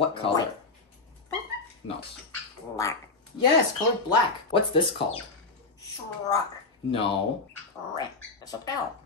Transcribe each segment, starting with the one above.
What color? No. Black. Yes, color black. What's this called? Shrock. No. Red. It's a bell.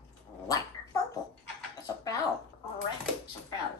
Black. Purple. It's a bell. Red. It's a bell.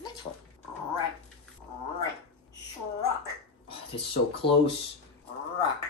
Next one. Red. Red. Shrock. Oh, this is so close. Rock.